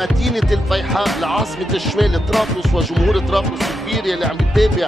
مدينة الفيحاء لعاصمة الشمال طرابلس وجمهور طرابلس الكبير يلي عم يتابع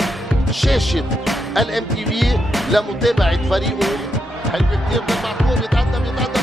شاشة الام تي في لمتابعة فريقه. حلو كثير بالمعقول يتقدم يتقدم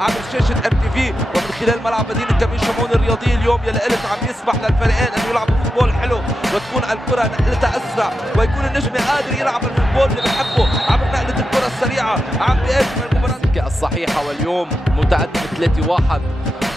عبر شاشة MTV ومن خلال ملعب مدينة كميل شمعون الرياضية اليوم يلي قلت عم يسمح للفريقين أن يلعبوا football حلو وتكون الكرة نقلتها أسرع ويكون النجم قادر يلعب ال football اللي بنحبه عبر نقلة الكرة السريعة. عم بيجمل المباراة؟ الصحيحة واليوم متقدم 3-1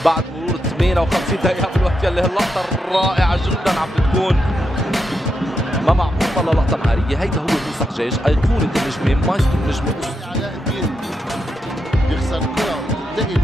بعد مرور 58 دقيقة في الوقت يلي هاللقطة الرائعة جدا عم بتكون. ما معقول والله لقطة مهارية. هيدا هو موسى حجاج أيقونة النجمة مايسترو النجمة. علاء الدين وتنتقل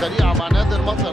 سريعة مع نادر مطر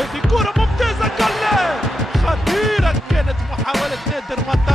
2017 وفي كرة ممتازة جول خطيرة كانت محاولة نادر مطر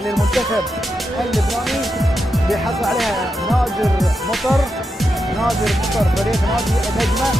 للمنتخب اللبناني بيحصل عليها نادر مطر نادر مطر فريق نادي النجمة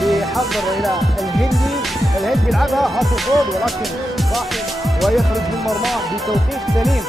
بيحضر إلى الهندي. الهند بيلعبها هاف صوب ولكن صاحي ويخرج من مرماه بتوقيت سليم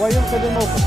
وينقذ الموقف.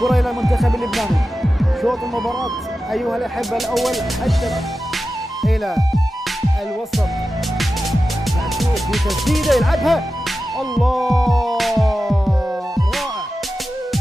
كرة إلى المنتخب اللبناني. شوط المباراة أيها الأحبة الأول حتى إلى الوسط. بتسديدة يلعبها. الله! رائع.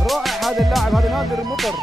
رائع هذا اللاعب هذا نادر مطر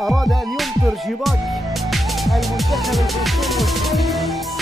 أراد أن يمطر شباك المنتخب الفلسطيني.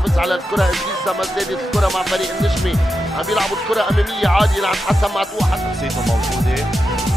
ملعب بحافظ على الكرة إدريسا ما زالت الكرة مع فريق النجمة عم يلعبوا الكرة أمامية عالية لعند حسن معتوح حسن شخصيته موجودة.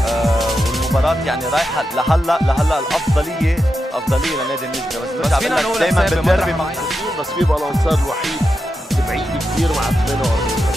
آه والمباراة يعني رايحة لهلأ لهلأ الأفضلية أفضلية لنادي النجمة. بس برجع فينا بقول نقول لك دائما بالدربي. بس في بالانسار الوحيد بعيد كثير مع 48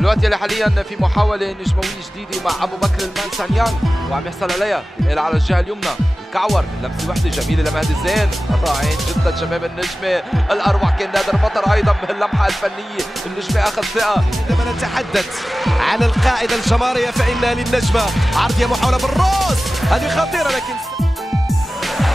الوقت يلي حاليا في محاولة نجموية جديدة مع أبو بكر المانسانيان وعم يحصل عليها. على الجهة اليمنى الكعور لمسة وحدة جميلة لمهدي زين رائعين جدا شباب النجمة. الأروع كان نادر مطر أيضا بهاللمحة الفنية. النجمة أخذ ثقة. عندما نتحدث عن القاعدة الجماهيرية فإن للنجمة عرضية محاولة بالراس هذه خطيرة لكن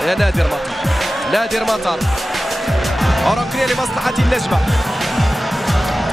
يا نادر مطر. نادر مطر. أوروكريا لمصلحة النجمة.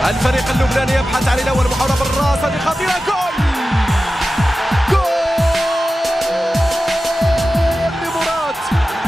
الفريق اللبناني يبحث عن الأول محاولة بالراس هذه خطيرة. جول! جول! لمراد.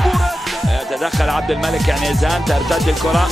مراد! يتدخل عبد الملك عنيزان ترتد الكرة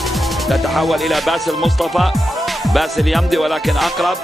تتحول إلى باسل مصطفى باسل يمضي ولكن أقرب.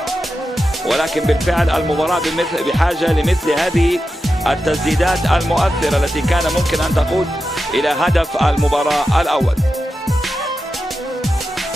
ولكن بالفعل المباراة بمثل بحاجة لمثل هذه التسديدات المؤثرة التي كان ممكن أن تقود إلى هدف المباراة الأول.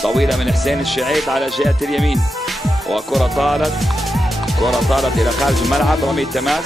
طويلة من حسين الشعيب على جهة اليمين. وكرة طالت. كرة طالت إلى خارج الملعب. رمي التماس.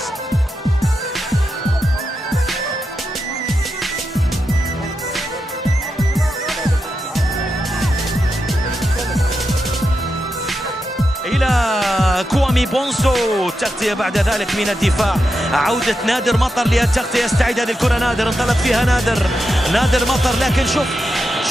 إلى كوامي بونسو تغطية بعد ذلك من الدفاع. عودة نادر مطر للتغطية. يستعيد هذه الكرة نادر. انطلق فيها نادر. نادر مطر. لكن شوف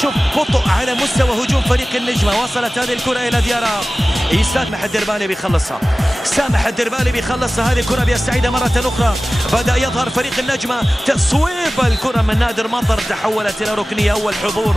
شوف بطء على مستوى هجوم فريق النجمة. وصلت هذه الكرة إلى ديارة. سامح الدربالي بيخلصها. سامح الدربالي بيخلصها. هذه الكرة بيستعيدها مرة أخرى. بدأ يظهر فريق النجمة. تصويب الكرة من نادر مطر. تحولت إلى ركنية أول حضور.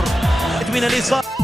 من الإصابة.